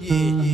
Yeah, yeah,